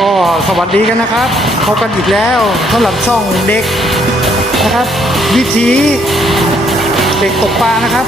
ก็สวัสดีกันนะครับพบกันอีกแล้วสำหรับช่องเด็กนะครับ วิถีเด็กตกปลานะครับ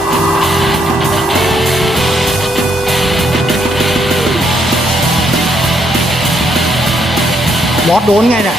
มอสโดนไงเนี่ย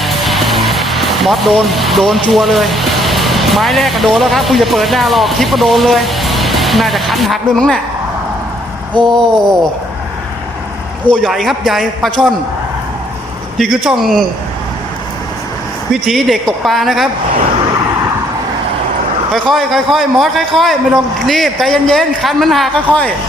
มอสโดนโดนชัวร์เลย ไม้แรกก็โดนแล้วครับคุณจะเปิดหน้าหรอกคลิปก็โดนเลย น่าจะคันหักด้วยมั้งเนี่ยโอ้โอ้ใหญ่ครับใหญ่ปลาช่อน นี่คือช่องวิถีเด็กตกปลานะครับ ค่อยๆ ค่อยๆ มอสค่อยๆ ไม่ต้องรีบใจเย็นๆ คันมันหักค่อยๆ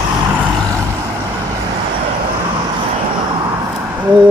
โอ้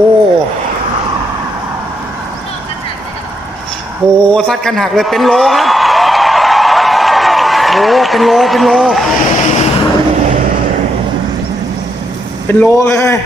โหซัดกันหักเลยเป็นโลครับโอ้เป็นโลเป็นโล เป็นโลเลย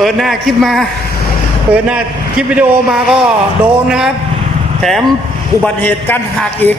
เปิดหน้าคลิปมา เปิดหน้าคลิปวิดีโอมาก็โดนนะครับ แถมอุบัติเหตุการหักอีก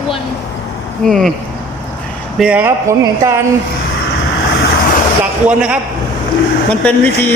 อ้วนอืมเนี่ยครับผลของการดักอวนนะครับ มันเป็นวิธี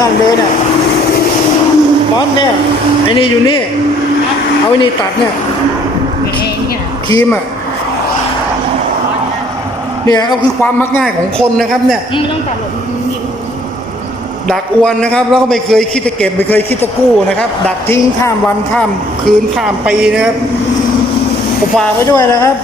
นั่นเลยเนี่ย มอสเนี่ยไอ้นี่อยู่นี่ เอาไอ้นี่ตัดเนี่ยเองเนี่ยครีมอะเนี่ยก็คือความมักง่ายของคนนะครับ เนี่ยไม่ต้องตัดหรอกมันมีดักอวนนะครับ แล้วก็ไม่เคยคิดจะเก็บไม่เคยคิดจะกู้นะครับ ดักทิ้งข้ามวันข้ามคืนข้ามปีนะครับผมฝากไว้ด้วยนะครับ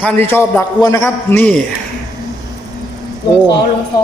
ท่านที่ชอบดักอวนนะครับ นี่ลงคอลงคอ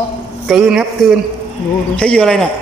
กลืนครับกลืนใช้เหยื่ออะไรเนี่ย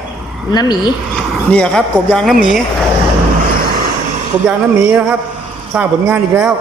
น้ำหมีเนี่ยครับ กบยางน้ำหมี กบยางน้ำหมีนะครับ สร้างผลงานอีกแล้ว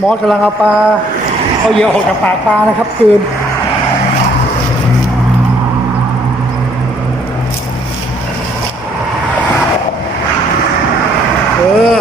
มอสกำลังเอาปลาเอาเหยื่อออกจากปากปลานะครับกลืนเออ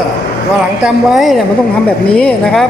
วันหลังจำไว้เนี่ยมันต้องทำแบบนี้นะครับ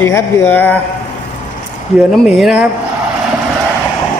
นี่ครับเหยื่อเหยื่อน้ำหมีนะครับ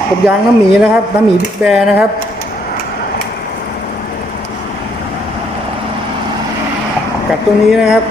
กบยางน้ำหมีนะครับ น้ำหมีบิ๊กแบร์นะครับกับตัวนี้นะครับ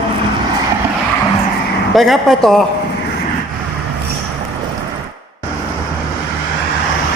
ไปครับไปต่อ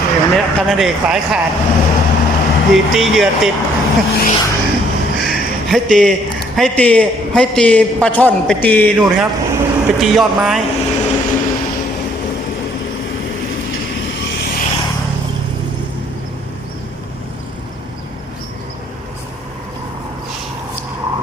นี่วันนี้กันนเดกสายขาดยีตีเหยื่อติด ให้ตีให้ตีให้ตีปลาช่อนไปตีนู่นครับ ไปตียอดไม้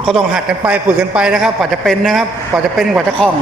ก็ต้องหัดกันไปฝึกกันไปนะครับกว่าจะเป็นนะครับกว่าจะเป็นกว่าจะคล่อง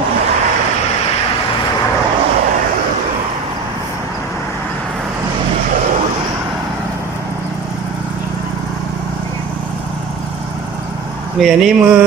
นี่อันนี้มือ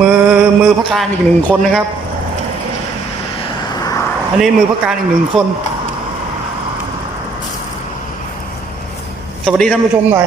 มือมือพระการอีกหนึ่งคนนะครับ อันนี้มือพระการอีกหนึ่งคน สวัสดีท่านผู้ชมหน่อย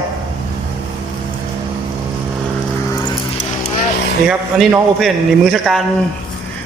นี่ครับ อันนี้น้องโอเพนนี่มือชะการ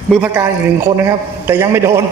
มือพระการอีกหนึ่งคนนะครับ แต่ยังไม่โดน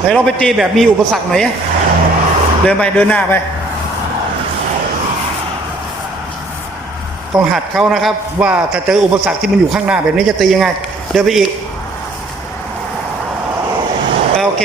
ไหนเราไปตีแบบมีอุปสรรคหน่อย เดินไปเดินหน้าไป ต้องหัดเขานะครับ ว่าถ้าเจออุปสรรคที่มันอยู่ข้างหน้าแบบนี้จะตียังไง เดินไปอีกโอเค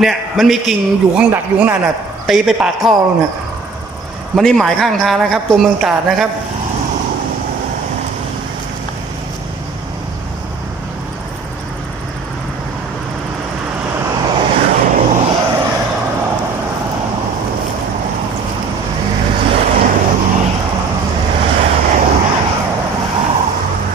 เนี่ยมันมีกิ่งอยู่ข้างดักอยู่ข้างหน้าน่ะตีไปปากท่อเลยเนี่ยมันนี่หมายข้างทางนะครับ ตัวเมืองตาดนะครับ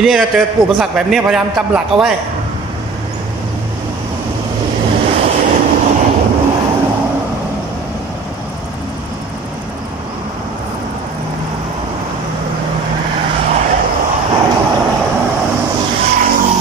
ทีนี้ถ้าเจออุปสรรคแบบนี้พยายามจำหลักเอาไว้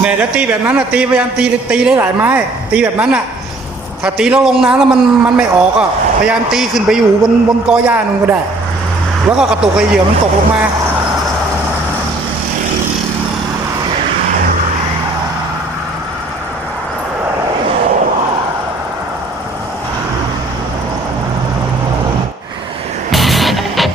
แม่ถ้าตีแบบนั้นอะตีพยายามตีตีได้หลายไม้ ตีแบบนั้นอะถ้าตีแล้วลงน้ำแล้วมันมันไม่ออกอะพยายามตีขึ้นไปอยู่บนบนกอหญ้านึงก็ได้ แล้วก็กระตุกไอเหยื่อมันตกลงมา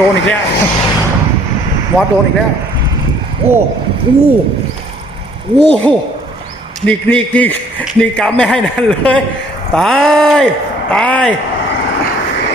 โดนอีกแล้วมอสโดนอีกแล้ว โอ้โอ้โอ้นี่นี่นี่นี่กำไม่ให้นั่นเลย ตาย ตาย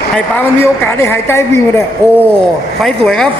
ให้ปลามันมีโอกาสได้หายใจวิ่งมาเลยโอ้ ไฟสวยครับ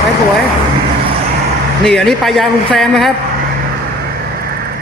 ไฟสวย นี่อันนี้ปลายางลุงแซมนะครับ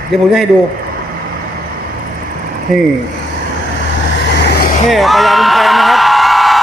เดี๋ยวผมจะให้ดู นี่นี่ปลายางลุงแซมนะครับ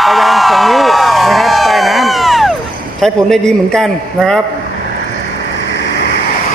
ปลายางสองนิ้วนะครับใต้น้ำ ใช้ผลได้ดีเหมือนกันนะครับ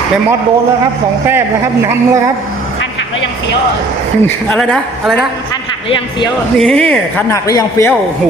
แมมมอสโดนแล้วครับสองแต้มนะครับนำแล้วครับ คันหักแล้วยังเฟี้ยวอะอะไรนะอะไรนะคันหักแล้วยังเฟี้ยวอะนี่คันหักแล้วยังเฟี้ยวโอ้โห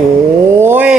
ย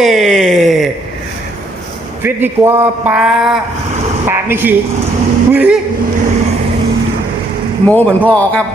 ฟิตดีกว่าปลาปากไม่ฉีกเฮ้ยโมเหมือนพ่อครับ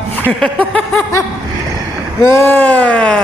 เออ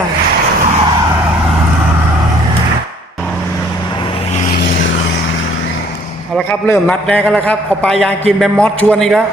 เอาละครับ เริ่มนัดแรกกันแล้วครับพอปลายางกินแบมมอสชวนอีกแล้ว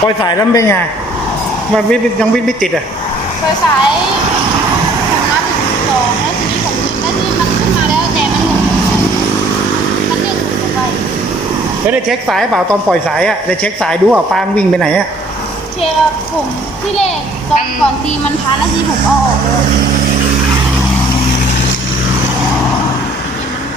ปล่อยสายแล้วเป็นไง มันวิยังวิ่งไม่ติดอะไฟสายผมนับถึงสองแล้วทีนี้ผมแล้วทีนี้มันขึ้นมาแล้วแต่มันหลุดมันเด้งหลุดออกไป แล้วได้เช็คสายเปล่าตอนปล่อยสายอะได้เช็คสายดูว่าปลามันวิ่งไปไหนอะเชียร์ผมที่แรกตอนก่อนตีมันพันแล้วทีผมเอาออกเลย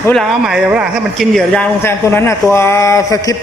เวลาเอาใหม่เวลาถ้ามันกินเหยื่อยางลงแซมตัวนั้นอะตัวสคริป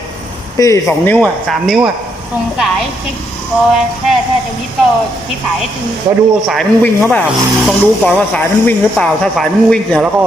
ตี้สองนิ้วอะสามนิ้วอะตรงสายเช็คพอแค่แค่จะวิทย์ก็ที่สายจึงเราดูสายมันวิ่งเขาเปล่าต้องดูก่อนว่าสายมันวิ่งหรือเปล่า ถ้าสายมันวิ่งเนี่ยแล้วก็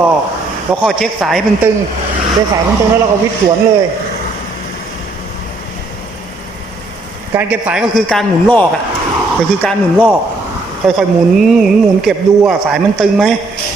เราก็เช็คสายให้มันตึงเช็คสายมันตึงแล้วเราก็วิดสวนเลย การเก็บสายก็คือการหมุนลอกอะก็คือการหมุนลอก ค่อยๆหมุนหมุนหมุนเก็บดูว่าสายมันตึงไหม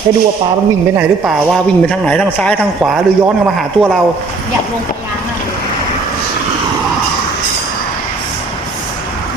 แล้วดูว่าปลามันวิ่งไปไหนหรือเปล่าว่าวิ่งไปทางไหนทางซ้ายทางขวาหรือย้อนกลับมาหาตัวเรา อยากลงปลางมากเลย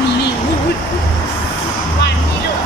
นี่นี่อุ้ยอุ้ยอุ้ยวันนี้เลย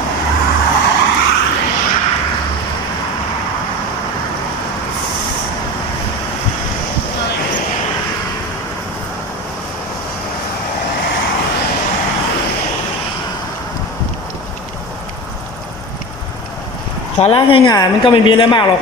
สาระง่ายๆมันก็ไม่มีอะไรมากหรอก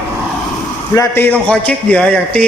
เวลาตีต้องคอยเช็คเหยื่ออย่างตี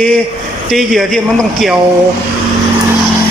ตีเหยื่อที่มันต้องเกี่ยว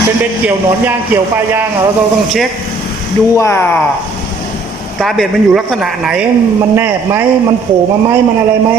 เป็นเป็นเกี่ยวหนอนยางเกี่ยวปลายางเราต้องเช็คดูว่าตาเบ็ดมันอยู่ลักษณะไหน มันแนบไหมมันโผล่มาไหมมันอะไรไหม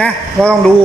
นะเราต้องดู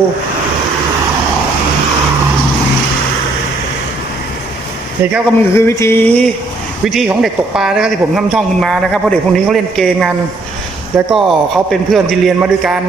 นี่ครับก็มันคือวิธีวิธีของเด็กตกปลานะครับที่ผมทำช่องขึ้นมานะครับเพราะเด็กพวกนี้เขาเล่นเกมกัน แล้วก็เขาเป็นเพื่อนที่เรียนมาด้วยกัน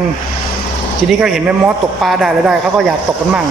ทีนี้ก็เห็นแม่มอสตกปลาได้แล้วได้เขาก็อยากตกกันมั่ง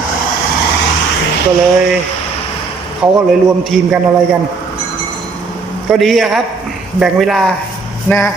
ก็เลยเขาก็เลยรวมทีมกันอะไรกัน ก็ดีครับ แบ่งเวลานะฮะ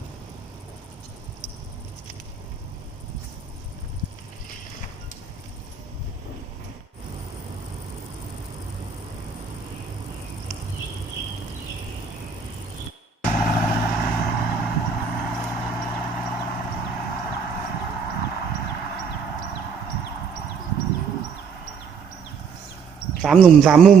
สามหนุ่มสามมุม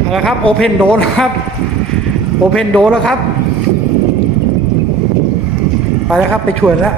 เอาละครับโอเพนโดนครับ โอเพนโดนแล้วครับ ไปแล้วครับไปชวนแล้ว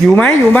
อยู่ไหมอยู่ไหม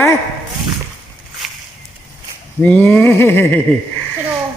นี่กระโดด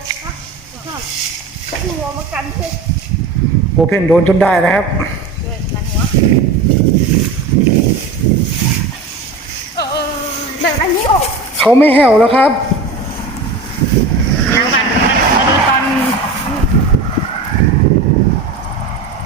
หัวมากันเพื่อโอเพนโดนจนได้นะครับแบบอันนี้ออกเขาไม่แห่วแล้วครับกันตอน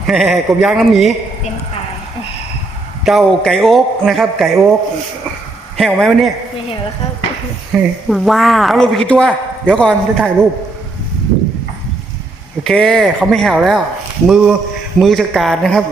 แหมกบยางน้ำหมีเต็มตายเจ้าไก่โอ๊กนะครับ ไก่โอ๊กแห่วไหมวันนี้ ว้าเอารูปไปกี่ตัว เดี๋ยวก่อนจะถ่ายรูป โอเค เขาไม่แห่วแล้ว มือมือจะกาดนะครับ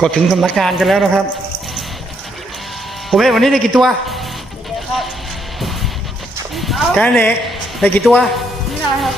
ก็ถึงสำนักงานกันแล้วนะครับ ผมเห็นวันนี้ได้กี่ตัวแกนเด็กได้กี่ตัวนี่อะไรครับ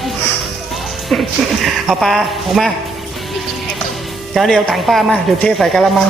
เอาปลาออกมานี่กินเดียวถังปลามา เดี๋ยวเทใส่กะละมัง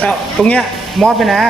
เอาตรงเนี้ยมอดไปนะ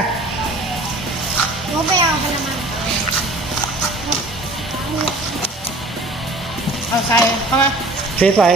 งบไปเอาคนละมันเอาใครเข้ามาเทใส่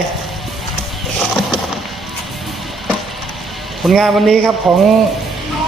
ผลงานวันนี้ครับของ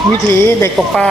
วิถีเด็กตกปลา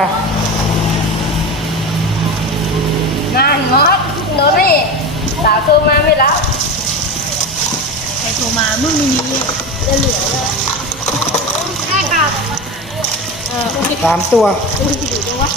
งานมอสโนนี่สาวโทรมาไม่รับใครโทรมามึงมีนี้จะเหลือเลยใช่ครับ สามตัวดูสิดูดูวะ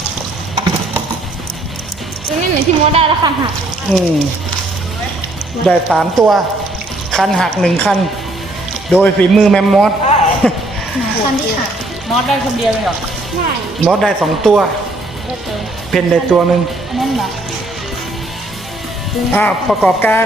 ตรงนี้เหมือนที่มอสได้แล้วค่ะหัก อืม ได้สามตัว คันหักหนึ่งคัน โดยฝีมือแมมมอสคันที่หักมอสได้คนเดียวเลยเหรอใช่มอสได้สองตัวเลิกเลยเพนได้ตัวหนึ่งอันนั้นเหรออ่าประกอบการ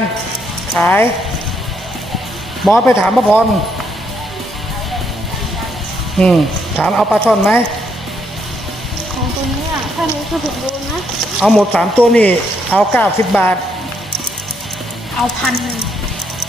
ขาย มอสไปถามพระพร อืมถามเอาปลาช่อนไหมของตัวนี้อะถ้านี้คือถูกโดนนะ เอาหมดสามตัวนี่ เอาเก้าสิบบาท เอาพันหนึ่ง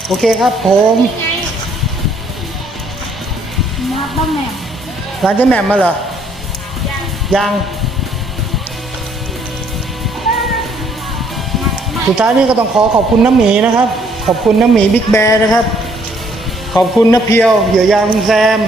โอเคครับผมไงมาบ้าแม่ร้านเจ๊แหม่มมาเหรอ ยังสุดท้ายนี้ก็ต้องขอขอบคุณน้ำหมีนะครับ ขอบคุณน้ำหมีบิ๊กแบร์นะครับ ขอบคุณน้าเพียว เหยื่อยางลุงแซม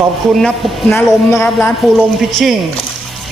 ขอบคุณน้าปุ๊บน้าลมนะครับ ร้านปูลมฟิชชิ่ง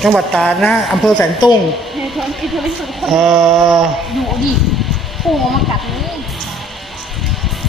จังหวัดตราดนะอำเภอแสนตุ้งเฮ้ยทนอีเธอไม่สุดเอ่อดูดิพุ่งออกมากัดนี่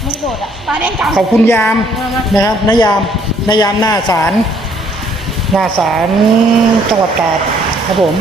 มันโดดอะตาแดงจังขอบคุณยามนะครับนายามนายามหน้าศาลหน้าศาลจังหวัดตราดครับผม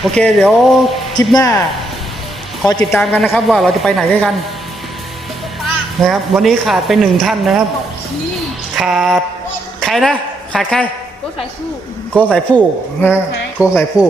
โอเค เดี๋ยวคลิปหน้า คอยติดตามกันนะครับ ว่าเราจะไปไหนด้วยกันนะครับ วันนี้ขาดไปหนึ่งท่านนะครับ ขาดใครนะขาดใครก็ใส่สู้โกสายฟู่นะฮะโกสายฟู่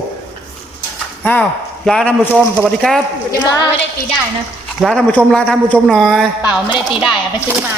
อ้าวลาท่านผู้ชม สวัสดีครับจะบอกว่าไม่ได้ตีได้นะลาท่านผู้ชมลาท่านผู้ชมหน่อย เปล่าไม่ได้ตีได้อะไปซื้อมา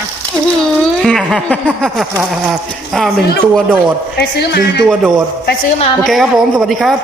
อ้าวหนึ่งตัวโดดไปซื้อมา หนึ่งตัวโดด ไปซื้อมาโอเคครับผม สวัสดีครับ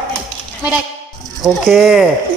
ไม่ได้โอเค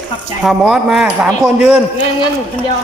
ขอบใจอ่ามอสมาสามคนยืน เงินเงินหนูคนเดียว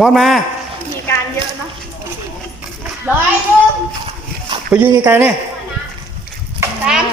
มอสมา มีการเยอะเนาะ ร้อยหนึงไปยืนไกลๆนี่สาม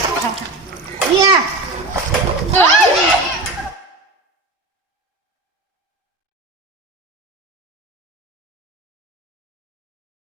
เนี่ยเฮ้ย